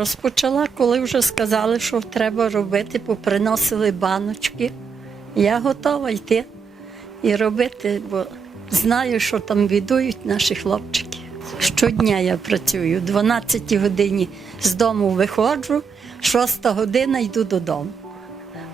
Розпочала, коли вже сказали, що треба робити, поприносили баночки. Я готова йти і робити, бо знаю, що там відують наші хлопчики. Щодня я працюю, 12 годині з дому виходжу, 6 година йду додому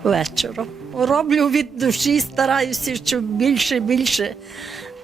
вечором. Роблю від душі, стараюся, щоб більше, більше.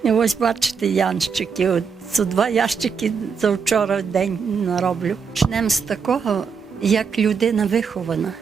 Ось бачите, янщики. Це два ящики за вчора день нароблю. Почнемо з такого, як людина вихована,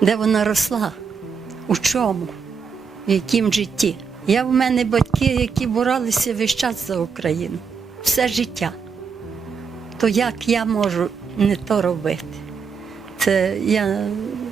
де вона росла, у чому, в якому житті. Я в мене батьки, які боролися весь час за Україну, все життя. То як я можу не то робити? Це я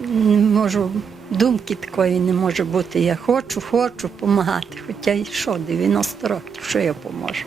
не можу, думки такої не може бути. Я хочу, хочу допомагати. Хоча й що, 90 років, що я поможу.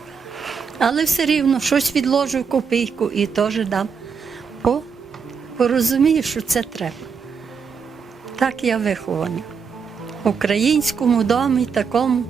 Але все рівно щось відложу копійку і теж дам. Бо порозумію, що це треба. Так я вихована. В українському домі такому.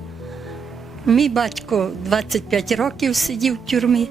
Мій батько 25 років сидів в тюрмі,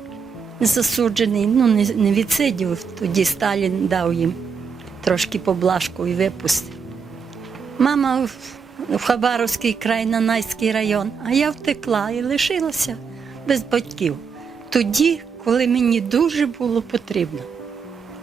засуджений, ну не відсидів, тоді Сталін дав їм трошки поблажку і випустив. Мама в, Хабаровський край, Нанайський район, а я втекла і лишилася без батьків. Тоді, коли мені дуже було потрібно.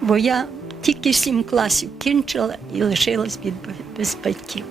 Бо я тільки сім класів кінчила і лишилась від, без батьків.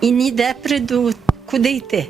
І ніде прийду, куди йти.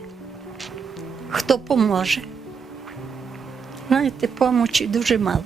Хто поможе? Знаєте, помочі дуже мало.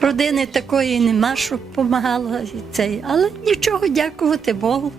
Родини такої нема, щоб допомагала. Але нічого, дякувати Богу.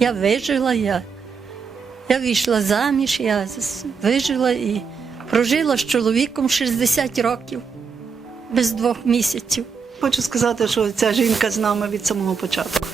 Я вижила, я, я вийшла заміж, я вижила і прожила з чоловіком 60 років без двох місяців. Хочу сказати, що ця жінка з нами від самого початку.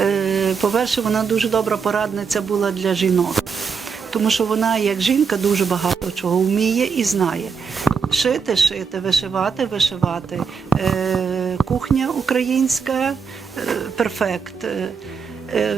Е, По-перше, вона дуже добра порадниця була для жінок, тому що вона, як жінка, дуже багато чого вміє і знає. Шити, шити, вишивати, вишивати. Е, Кухня українська е, перфект. Е,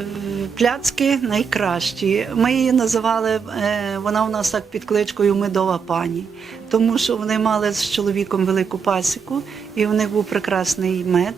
Пляцки найкращі. Ми її називали, е, вона у нас так під кличкою Медова пані, тому що вони мали з чоловіком велику пасіку, і в них був прекрасний мед.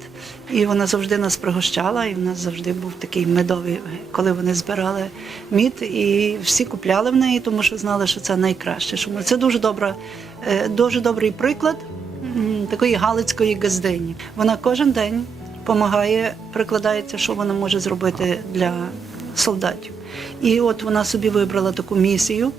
І вона завжди нас пригощала, і в нас завжди був такий медовий, коли вони збирали мід, і всі купляли в неї, тому що знали, що це найкраще. Це дуже добра, е, дуже добрий приклад такої галицької газдині. Вона кожен день допомагає, прикладається, що вона може зробити для солдатів. І от вона собі вибрала таку місію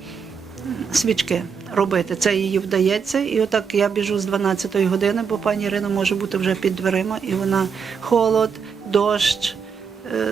свічки робити. Це їй вдається. І отак я біжу з 12-ї години, бо пані Ірина може бути вже під дверима, і вона холод, дощ. е,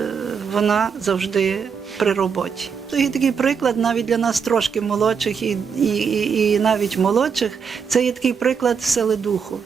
Вона завжди при роботі. Є такий приклад навіть для нас трошки молодших і, і, і навіть молодших. Це є такий приклад сили духу.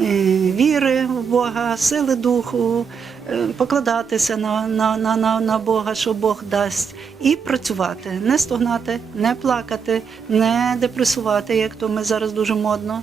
Е, Віри в Бога, сили духу, е, покладатися на, на, на, на, Бога, що Бог дасть, і працювати, не стогнати, не плакати, не депресувати, як то ми зараз дуже модно.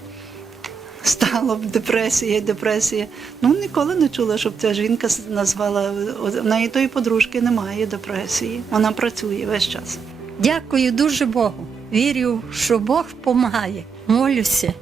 Стало б депресія, депресія. Ну ніколи не чула, щоб ця жінка назвала в неї тої подружки немає депресії. Вона працює весь час. Дякую дуже Богу. Вірю, що Бог допомагає. Молюся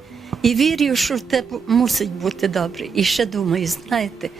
і вірю, що те мусить бути добре. І ще думаю, знаєте,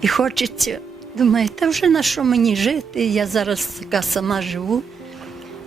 і хочеться, думаю, та вже на що мені жити? Я зараз така сама живу.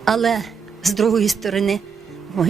Але з другої сторони,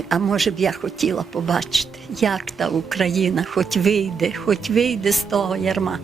а може б я хотіла побачити, як та Україна хоч вийде, хоч вийде з того ярма.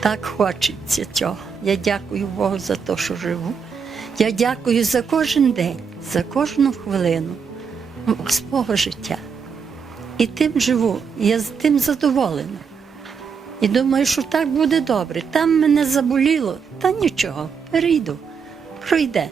Так хочеться цього. Я дякую Богу за те, що живу. Я дякую за кожен день, за кожну хвилину свого життя. І тим живу, я з тим задоволена. І думаю, що так буде добре. Там мене заболіло, та нічого, перейду, пройде.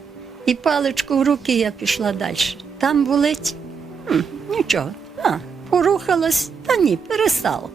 І паличку в руки я пішла далі. Там болить, м, нічого. А, порухалась, та ні, перестало.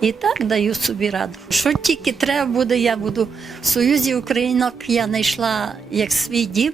І так даю собі раду. Що тільки треба буде, я буду в Союзі Українок, я знайшла як свій дім,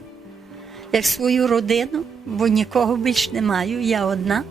як свою родину, бо нікого більш не маю, я одна.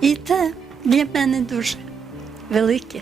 І це для мене дуже велике,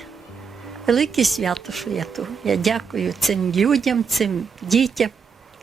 велике свято, що я тут. Я дякую цим людям, цим дітям,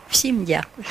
всім дякую.